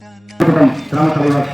கிராம தலைவர்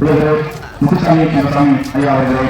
உலகர் முத்துசாமி கந்தசாமி ஐயா அவர்களே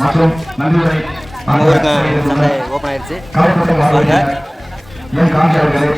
மற்றும் நன்றியுரை என் அவர்களே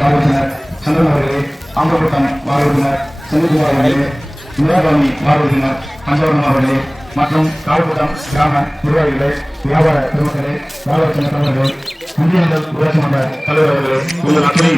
ஆலோசனர் சந்திரன் அவர்களே செந்தில்குமார் அவர்களே அவர்களே மற்றும் கிராம நிர்வாகிகளே வியாபார பெருமக்களே வியாபார சங்க தலைவர்களே இந்தியர்கள் ஊராட்சி மன்ற தலைவர் அவர்களே உங்கள் அத்தனை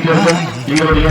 எங்களுடைய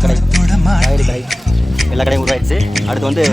கடை. எல்லா கடையும் உருவாயிடுச்சு. அடுத்து வந்து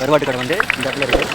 கருவாட்டு கடை வந்து இந்த இடத்துல இருக்கு.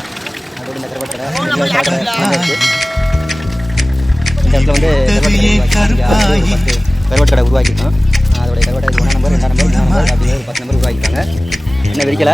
அதோட இந்த கருவாட்டு கடை இந்த இடத்துல வந்து கருவாட்டு கடை உருவாக்கியிருக்கோம் அதோடைய கருவாட்டு கடை ஒன்றாம் நம்பர் ரெண்டாம் நம்பர் மூணாம் நம்பர் அப்படி ஒரு பத்து நம்பர் உருவாக்கியிருக்காங்க இன்னும் விரிக்கல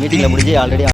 மீட்டிங்கில் முடிஞ்சு ஆல்ரெடி